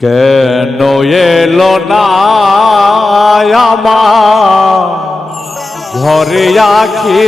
কেন এলো না আমার? ঘরে আখি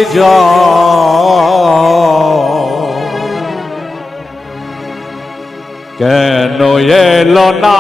কেন এলো না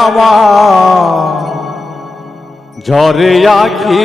আমার? ঝরে আখি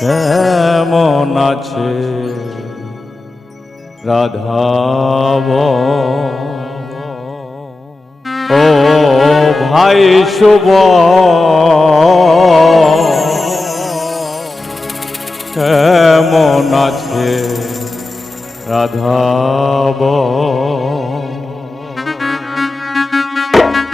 কেমন আছে? রাধাব ও ভাই শুভ কেমন আছে রাধাব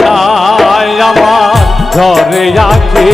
না আমার ঘরে আখি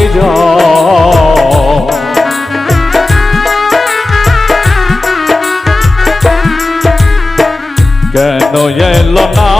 কেন এলো না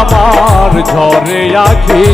আমার ঝরে আখি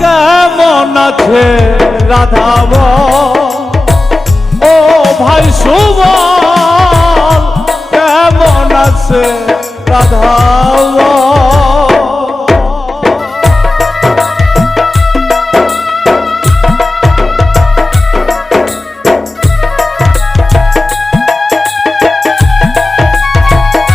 কেমন আছে রাধাব ও? ভাই শুভ কেমন আছে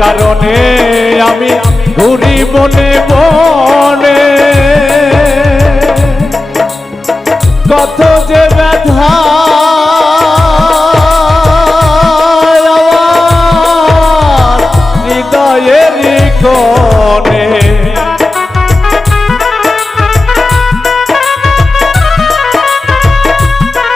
কারণে আমি ঘুরি মনে বনে কত যে ব্যথা হৃদয়ের কোণে।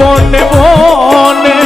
বনে বনে,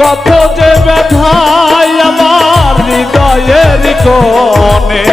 কত যে ব্যথাই আমার হৃদয়ের কোণে,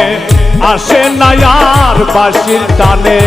আসে না আর বাসির টানে।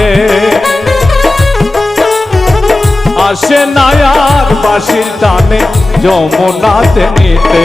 আসে না আর বাসির টানে, যমুনাতে নিতে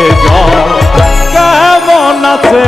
কেমন আছে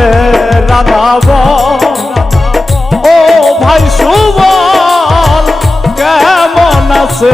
রাধাব ও ভাই সুবল কেমন আছে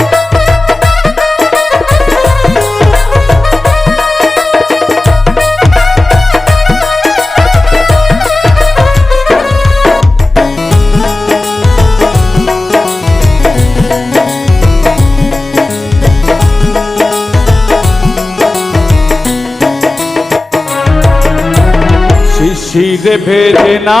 শিশিরে ভেজে না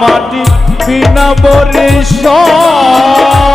মাটি বিনা বরিশনে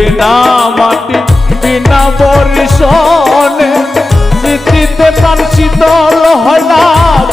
শিশিরে ভেজে না মাটি, বিনা বর্ষণে। স্মৃতিতে প্রাণ শীতল হয় না,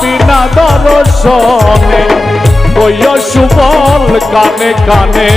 বিনা দর্শনে। সুবল কানে কানে।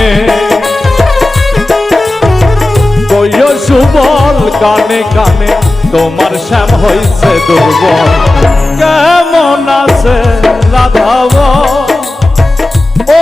কইয় সুবল কানে কানে, তোমার শ্যাম হইছে দুর্বল। কেমন আছে রাধাব ও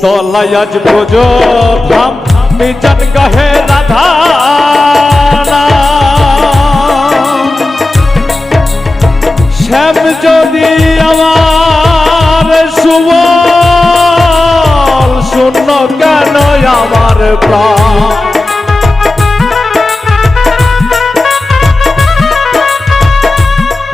উত্তলায় আজ ব্রজ ধাম মিজান কহে রাধা শ্যাম যদি আমার শুভ শূন্য কেন আমার প্রাণ?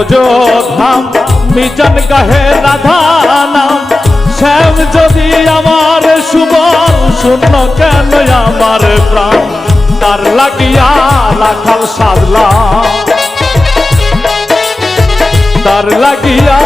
ব্রজ ধাম বিজন গাহে রাধা নাম। শ্যাম, যদি আমার সুবল, শূন্য কেন আমার প্রাণ? তার লাগিয়া রাখাল সাজলাম তার লাগিয়া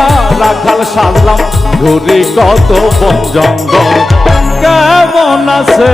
রাখাল সাজলাম। ঘুরি কত বন জঙ্গল। কেমন আছে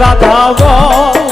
রাধাব ও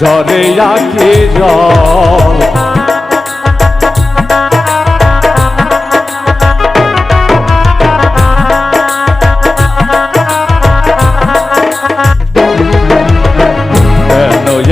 ঝরে আখি জল।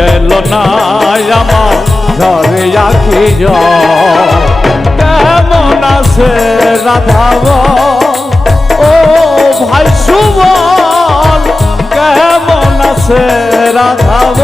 এলো না আমার ঝরে আখি জল? কেমন আছে রাধাব ও ভাই শুভ কেমন আছে রাধাব